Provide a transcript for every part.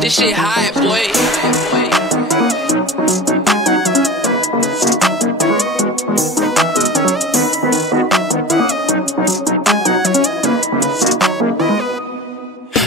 This shit hot, boy.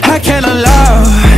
I can't allow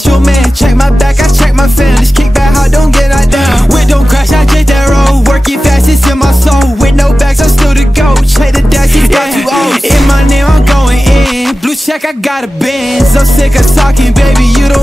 wash your man. Check my back, I check my fam This kick back hard, don't get knocked down Whip don't crash, I take that roll. Working fast, it's in my soul. With no bags, I'm still to go Check the dash, it's got two O's In my name, I'm going in. Blue check, I got a Benz. I'm sick of talking, baby, you don't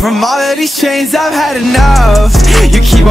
from all of these chains, I've had enough. You keep